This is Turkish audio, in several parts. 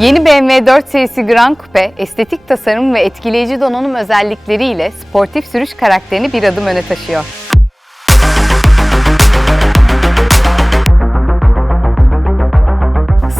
Yeni BMW 4 serisi Grand Coupe, estetik tasarım ve etkileyici donanım özellikleriyle sportif sürüş karakterini bir adım öne taşıyor.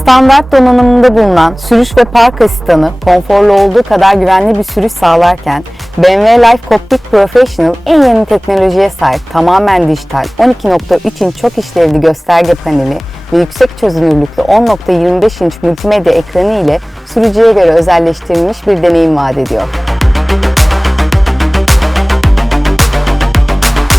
Standart donanımında bulunan sürüş ve park asistanı konforlu olduğu kadar güvenli bir sürüş sağlarken BMW Life Cockpit Professional en yeni teknolojiye sahip tamamen dijital 12.3 inç çok işlevli gösterge paneli ve yüksek çözünürlüklü 10.25 inç multimedya ekranı ile sürücüye göre özelleştirilmiş bir deneyim vaat ediyor.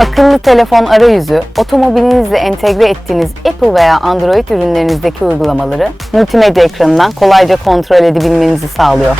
Akıllı telefon arayüzü, otomobilinizle entegre ettiğiniz Apple veya Android ürünlerinizdeki uygulamaları multimedya ekranından kolayca kontrol edebilmenizi sağlıyor.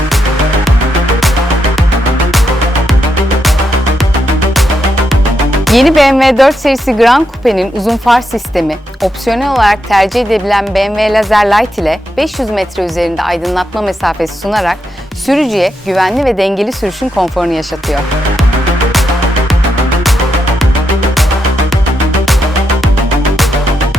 Yeni BMW 4 serisi Grand Coupe'nin uzun far sistemi, opsiyonel olarak tercih edilebilen BMW Laser Light ile 500 metre üzerinde aydınlatma mesafesi sunarak sürücüye güvenli ve dengeli sürüşün konforunu yaşatıyor.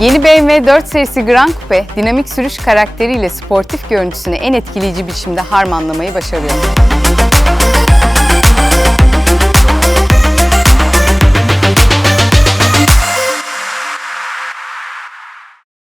Yeni BMW 4 serisi Grand Coupe, dinamik sürüş karakteriyle sportif görüntüsünü en etkileyici biçimde harmanlamayı başarıyor.